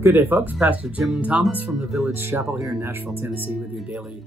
Good day, folks. Pastor Jim Thomas from the Village Chapel here in Nashville, Tennessee, with your daily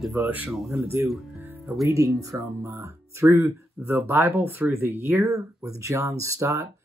devotional. We're going to do a reading from uh, Through the Bible Through the Year with John Stott,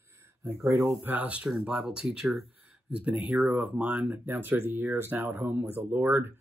a great old pastor and Bible teacher who's been a hero of mine down through the years, now at home with the Lord.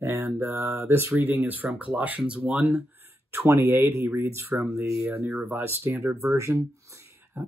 And uh, this reading is from Colossians 1 28. He reads from the uh, New Revised Standard Version.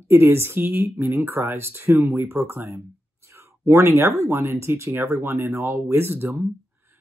It is He, meaning Christ, whom we proclaim, warning everyone and teaching everyone in all wisdom,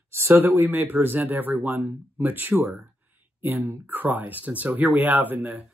so that we may present everyone mature in Christ. And so here we have in the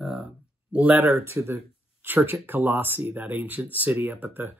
uh, letter to the church at Colossae, that ancient city up at the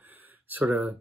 sort of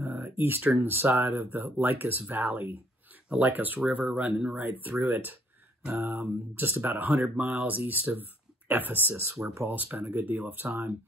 uh, eastern side of the Lycus Valley, the Lycus River running right through it, um, just about 100 miles east of Ephesus, where Paul spent a good deal of time.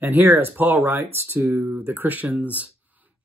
And here, as Paul writes to the Christians,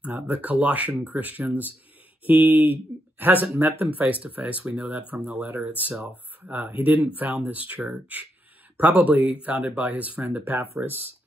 uh, the Colossian Christians, he hasn't met them face to face. We know that from the letter itself. Uh, he didn't found this church, probably founded by his friend Epaphras.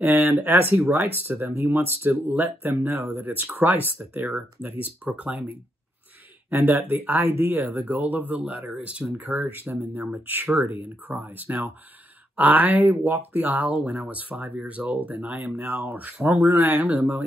And as he writes to them, he wants to let them know that it's Christ that they're that he's proclaiming. And that the idea, the goal of the letter is to encourage them in their maturity in Christ. Now, I walked the aisle when I was five years old, and I am now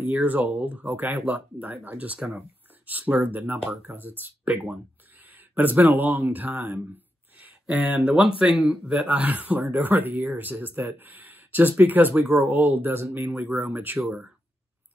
years old. Okay, look, I, I just kind of slurred the number because it's big one. But it's been a long time. And the one thing that I've learned over the years is that just because we grow old doesn't mean we grow mature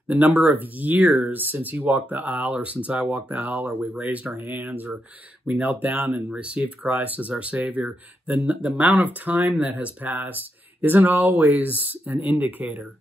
the number of years since you walked the aisle or since I walked the aisle or we raised our hands or we knelt down and received Christ as our Savior, the, the amount of time that has passed isn't always an indicator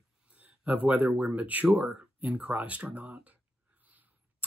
of whether we're mature in Christ or not.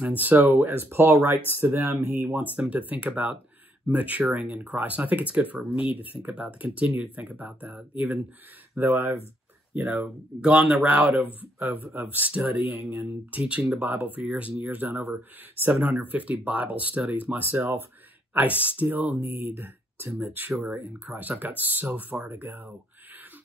And so as Paul writes to them, he wants them to think about maturing in Christ. And I think it's good for me to think about, to continue to think about that, even though I've you know, gone the route of, of, of studying and teaching the Bible for years and years, done over 750 Bible studies myself, I still need to mature in Christ. I've got so far to go.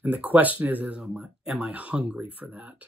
And the question is, is am, I, am I hungry for that?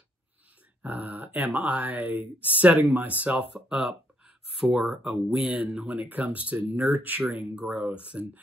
Uh, am I setting myself up for a win when it comes to nurturing growth and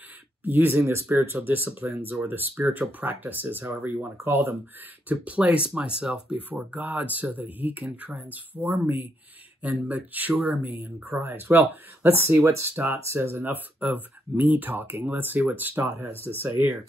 using the spiritual disciplines or the spiritual practices, however you want to call them, to place myself before God so that He can transform me and mature me in Christ. Well, let's see what Stott says. Enough of me talking. Let's see what Stott has to say here.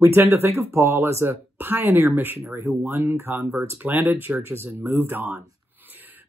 We tend to think of Paul as a pioneer missionary who won converts, planted churches, and moved on.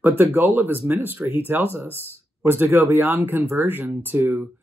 But the goal of his ministry, he tells us, was to go beyond conversion to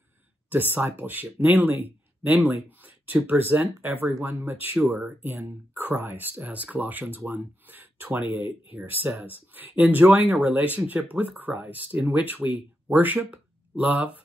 discipleship, namely namely to present everyone mature in Christ, as Colossians 1 28 here says. Enjoying a relationship with Christ in which we worship, love,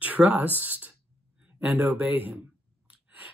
trust, and obey him.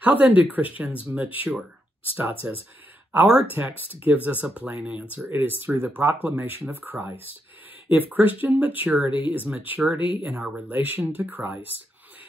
How then do Christians mature? Stott says, Our text gives us a plain answer. It is through the proclamation of Christ. If Christian maturity is maturity in our relation to Christ,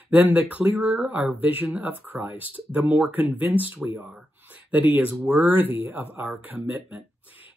then the clearer our vision of Christ, the more convinced we are that he is worthy of our commitment.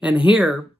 And here,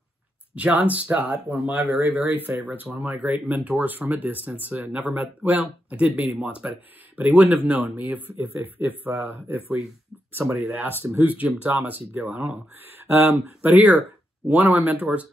John Stott, one of my very, very favorites, one of my great mentors from a distance, uh, never met, well, I did meet him once, but but he wouldn't have known me if if if if uh, if we somebody had asked him who's Jim Thomas, he'd go, I don't know. Um, but here, one of my mentors,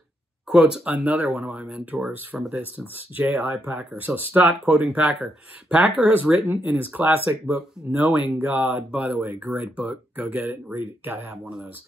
quotes another one of my mentors from a distance, J.I. Packer. So Stott quoting Packer. Packer has written in his classic book, Knowing God. By the way, great book. Go get it and read it. Got to have one of those.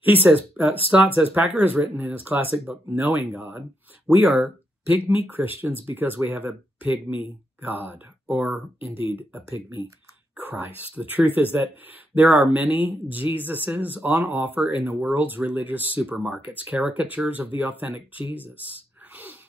He says, uh, Stott says, Packer has written in his classic book, Knowing God, we are pygmy Christians because we have a pygmy God, or indeed a pygmy Christ. The truth is that there are many Jesuses on offer in the world's religious supermarkets, caricatures of the authentic Jesus.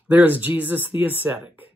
There's Jesus the ascetic.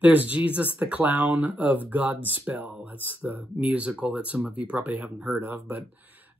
There's Jesus the clown of Godspell. That's the musical that some of you probably haven't heard of, but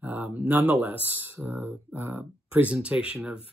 um, nonetheless, uh, uh, presentation of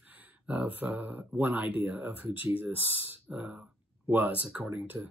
of uh, one idea of who Jesus uh, was, according to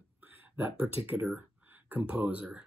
that particular composer.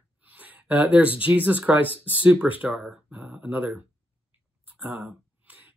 Uh, there's Jesus Christ Superstar, uh, another uh,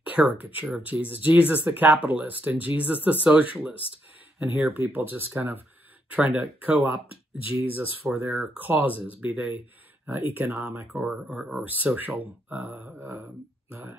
caricature of Jesus. Jesus the capitalist and Jesus the socialist. And here people just kind of trying to co-opt Jesus for their causes, be they uh, economic or, or, or social uh,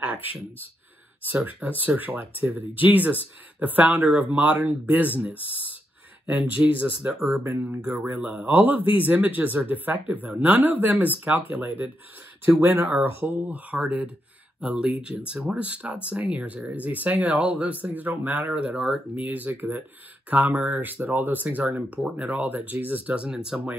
actions, so, social activity. Jesus, the founder of modern business, and Jesus, the urban guerrilla. All of these images are defective, though. None of them is calculated to win our wholehearted allegiance. And what is Stott saying here? Is is he saying that all of those things don't matter, that art, music, that commerce, that all those things aren't important at all, that Jesus doesn't in some way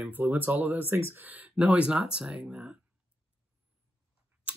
influence all of those things? No, he's not saying that.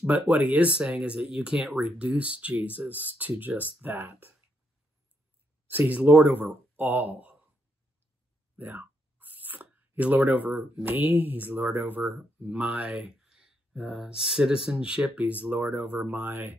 But what he is saying is that you can't reduce Jesus to just that. See, he's Lord over all. Yeah. He's Lord over me. He's Lord over my uh, citizenship. He's Lord over my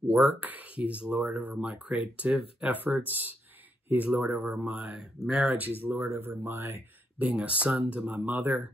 work. He's Lord over my creative efforts. He's Lord over my marriage. He's Lord over my being a son to my mother.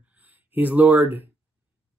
He's Lord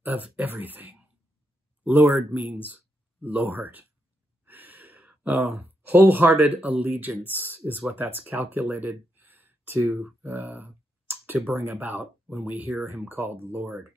of everything. Lord means Lord. Uh, wholehearted allegiance is what that's calculated to uh, to bring about when we hear him called Lord.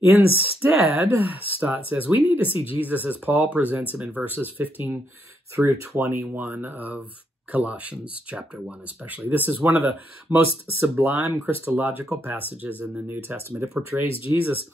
Instead, Stott says, we need to see Jesus as Paul presents him in verses 15 through 21 of Colossians chapter 1 especially. This is one of the most sublime Christological passages in the New Testament. It portrays Jesus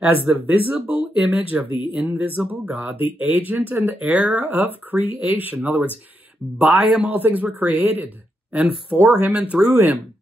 as the visible image of the invisible God, the agent and heir of creation. In other words, by him all things were created, and for him and through him.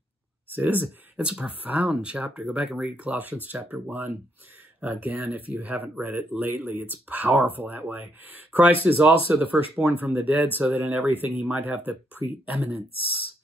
See, this, it's a profound chapter. Go back and read Colossians chapter 1 again if you haven't read it lately. It's powerful that way. Christ is also the firstborn from the dead so that in everything he might have the preeminence.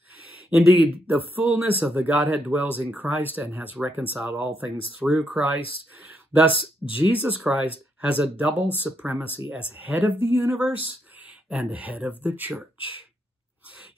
Indeed, the fullness of the Godhead dwells in Christ and has reconciled all things through Christ. Thus, Jesus Christ has a double supremacy as head of the universe and head of the church.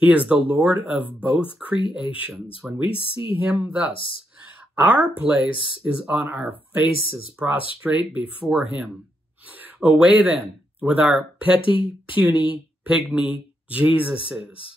He is the Lord of both creations. When we see him thus, our place is on our faces prostrate before him. Away then with our petty, puny, pygmy Jesuses.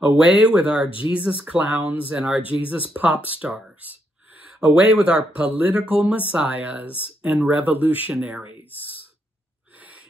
Away with our Jesus clowns and our Jesus pop stars. Away with our political messiahs and revolutionaries.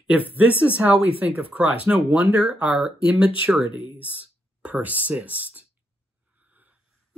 If this is how we think of Christ, no wonder our immaturities persist.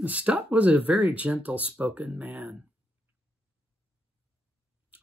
Stott was a very gentle spoken man.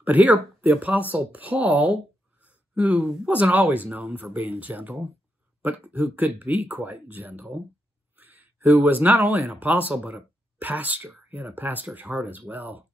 But here, the Apostle Paul, who wasn't always known for being gentle, but who could be quite gentle, who was not only an apostle, but a pastor. He had a pastor's heart as well.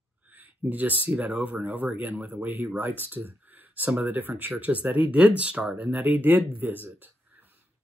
And you just see that over and over again with the way he writes to some of the different churches that he did start and that he did visit.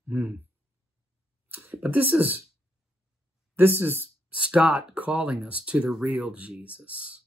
Hmm. But this is this is Stott calling us to the real Jesus.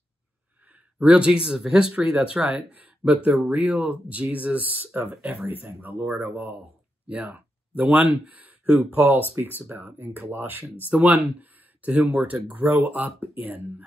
The real Jesus of history, that's right, but the real Jesus of everything, the Lord of all. Yeah. The one who Paul speaks about in Colossians, the one to whom we're to grow up in.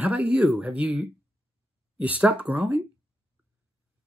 How about you? Have you you stopped growing?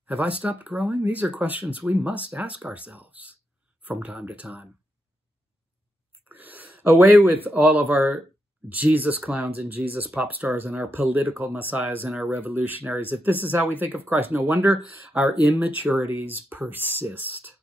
Have I stopped growing? These are questions we must ask ourselves from time to time. Away with all of our Jesus clowns and Jesus pop stars and our political messiahs and our revolutionaries. If this is how we think of Christ, no wonder our immaturities persist.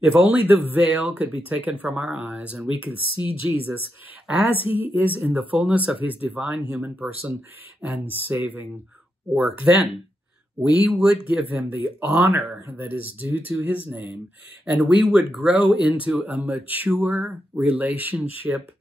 If only the veil could be taken from our eyes and we could see Jesus as he is in the fullness of his divine human person and saving work, then we would give him the honor that is due to his name, and we would grow into a mature relationship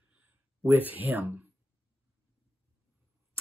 with him.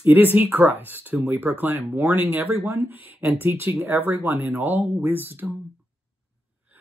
It is he, Christ, whom we proclaim, warning everyone and teaching everyone in all wisdom,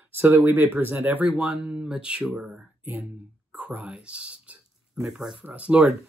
so that we may present everyone mature in Christ. Let me pray for us. Lord,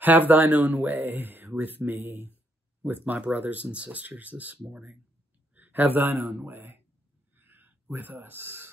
have thine own way with me with my brothers and sisters this morning. Have thine own way with us.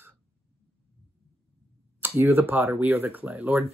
You are the potter, we are the clay. Lord,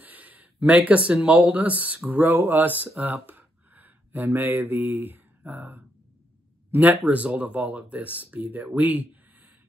make us and mold us, grow us up, and may the uh, net result of all of this be that we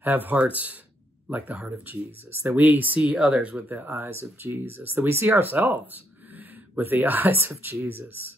have hearts like the heart of Jesus, that we see others with the eyes of Jesus, that we see ourselves with the eyes of Jesus.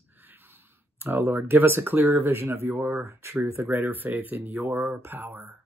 Oh Lord, give us a clearer vision of your truth, a greater faith in your power,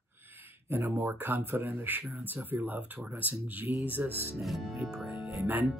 and a more confident assurance of your love toward us. In Jesus' name we pray. Amen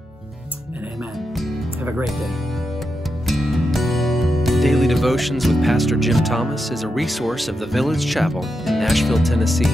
and amen. Have a great day. Daily Devotions with Pastor Jim Thomas is a resource of the Village Chapel in Nashville, Tennessee.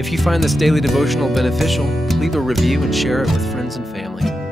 If you find this daily devotional beneficial, leave a review and share it with friends and family.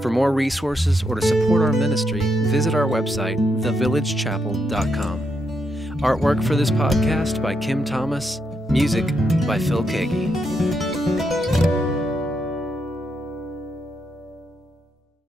For more resources or to support our ministry, visit our website, thevillagechapel.com. Artwork for this podcast by Kim Thomas, music by Phil Keaggy.